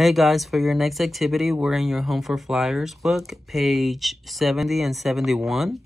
Hey guys, for your next activity, we're in your Home for Flyers book, page 70 and 71.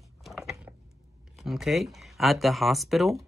Okay, at the hospital.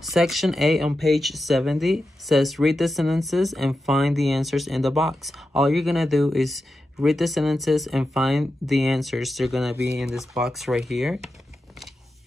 Section A on page 70 says read the sentences and find the answers in the box. All you're going to do is read the sentences and find the answers. They're going to be in this box right here.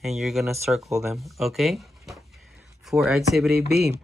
And you're going to circle them, okay? For activity B,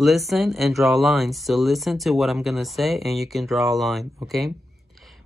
listen and draw lines. So listen to what I'm going to say and you can draw a line, okay?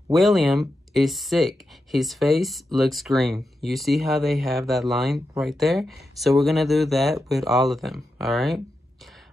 William is sick. His face looks green. You see how they have that line right there? So we're going to do that with all of them, all right?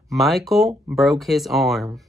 Michael broke his arm.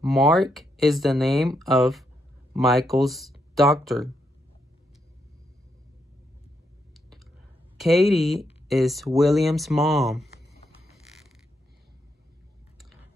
Mark is the name of Michael's doctor. Katie is William's mom.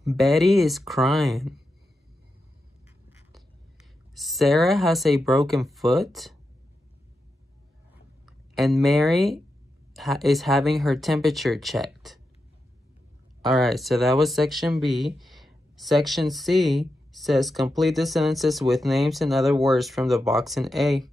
Betty is crying. Sarah has a broken foot. And Mary ha is having her temperature checked. All right, so that was section B. Section C says complete the sentences with names and other words from the box in A.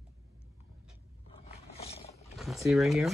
Let's see right here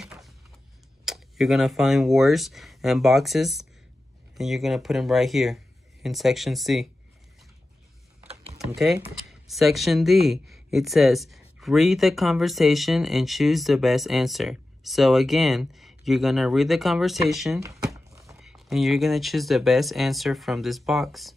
you're to find words and boxes and you're to put them right here in section C. Okay? Section D, it says read the conversation and choose the best answer. So again, you're to read the conversation and you're to choose the best answer from this box.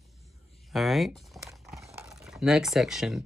All right? Next section.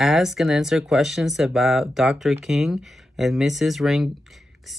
Ask and answer questions about Dr. King and Mrs. Ring's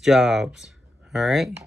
jobs. All right.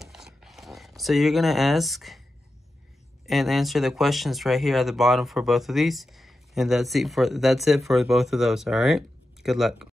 So you're going to ask and answer the questions right here at the bottom for both of these. And that's it for that's it for both of those, all right? Good luck.